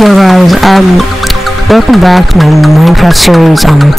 Yo guys, um, welcome back to my Minecraft series, um,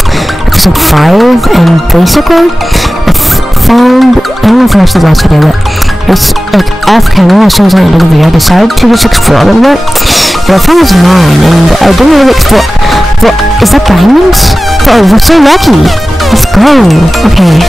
episode 5, and basically, I found, I don't know if I watched the last video, but it's, like, off camera, as soon as I ended the video, I decided to just explore a little bit, and I found this mine, and I didn't really explore, what, is that diamonds? Oh, we're so lucky! Let's go! Okay,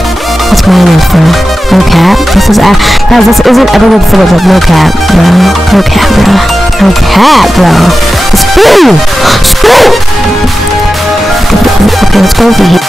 mine this, bro. No cap, this is, uh, guys, this isn't edited footage, like, no cap, bro, no cap, bro, no cap, bro. Let's go! Okay, let's go over here.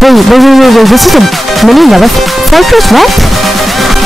Wait, wait, wait, wait, wait, this is a mini nether fortress? What?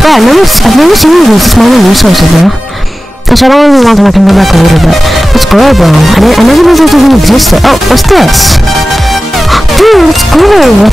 Bro, I've never, I've never seen these mining resources, bro. Which I don't really want to, I can go back later, but let's go, bro. I, I never knew this even existed. Oh, what's this? Dude, let's go!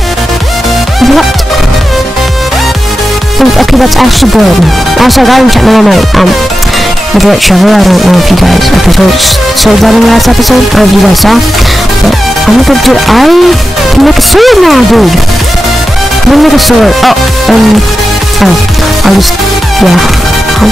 What? Wait, okay, that's actually good. Also, I got enchantment on my, um, Netherite shovel. I don't know if you guys, if I told said that in the last episode, or if you guys saw, but I'm gonna, dude, I can make a sword now, dude. I'm gonna make a sword. Oh, um, oh, I'll just, yeah, um,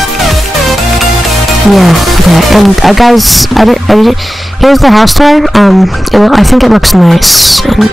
yeah, okay, and, uh, guys, I did, I did, here's the house tour, um, it, I think it looks nice, and,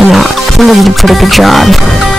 you know, I think I did a pretty good job.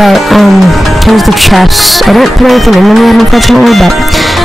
But, um, here's the chests. I didn't put anything in them yet, unfortunately, but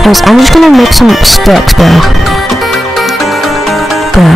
anyways, I'm just gonna make some sticks, bro. Bro.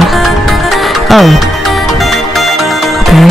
Oh. Okay.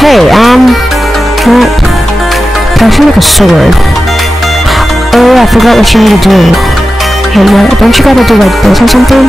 Hey, um, what? I should make a sword. Oh yeah, I forgot what you need to do. Hey, what? Don't you gotta do like this or something?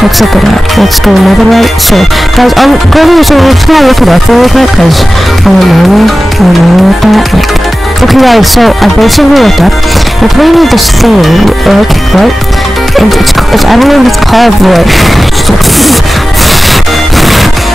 Let's look it up. Let's go netherite. So, guys, I'm going to, so I'm just gonna look it up really quick, because I don't know, I don't know what that, like, okay guys, so I basically looked up, you're playing with this thing, like, what, and it's, it's, I don't know if it's called,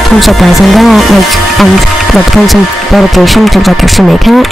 what's up guys, I'm gonna, like, I'm, like, playing some dedication to, like, actually making it,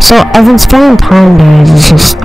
so I've been spending time, guys, it's just,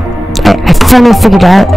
I, I finally figured out,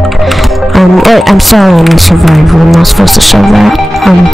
um, wait, I'm sorry, I'm survival, I'm not supposed to show that, um,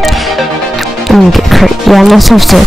I'm gonna get cra- yeah, I'm not supposed to,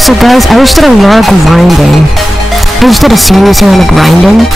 so guys, I just did a lot of grinding, I just did a serious amount of grinding,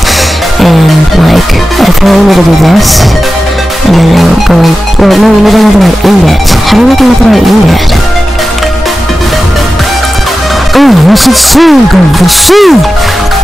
and, like, I probably need to do this, and then I'll go, and, well, no, you need a netherite ingot, how do you make a netherite ingot? Oh, this is so good, the shoe!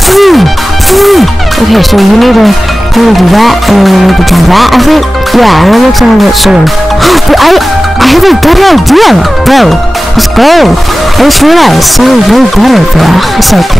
Food! Food! Okay, so you need to, you need to do that, and then you need to do that, I think? Yeah, and that makes sound like sword. but I, I have a better idea, bro! Let's go! I just realized, sounds way better, bro. It's like...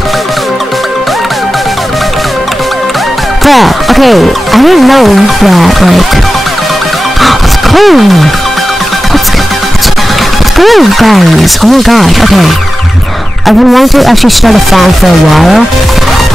Bro, okay, I didn't know that, like... Let's go! Let's go, guys! Oh my gosh, okay. I've been wanting to actually start a farm for a while,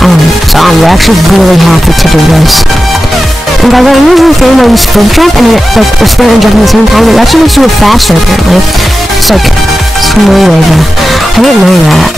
um, so I'm actually really happy to do this. And guys, I'm using the where you sprint jump, and like, you sprint and jump at the same time, it actually makes you move faster, apparently. It's like, it's way over. I didn't know that.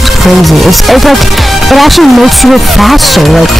It's crazy. It's, it's like, it actually makes you move faster, like,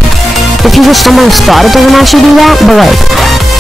if you just somewhere spot, it doesn't actually do that, but like,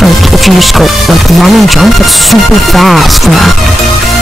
like, if you just go, like, run and jump, it's super fast, bro.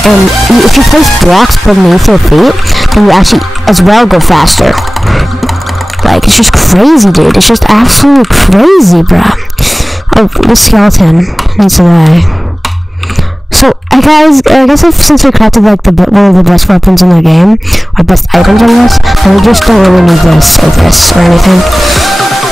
And if you place blocks beneath your feet, then you actually, as well, go faster. Like, it's just crazy, dude. It's just absolutely crazy, bro. Oh, the skeleton needs to die. So, I guys, I guess if, since we crafted, like, the one of the best weapons in the game, or best items, I guess, then we just don't really need this, or this, or anything.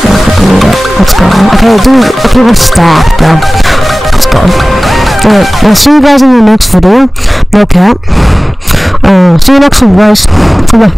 Don't we need it. Let's go. Okay, dude, okay, we're stacked, bro. Let's go. Alright, I'll see you guys in the next video. No cap. Uh, see you next one, guys. Okay.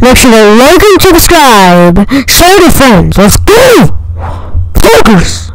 Make sure to like and subscribe. Share to friends. Let's go! Focus!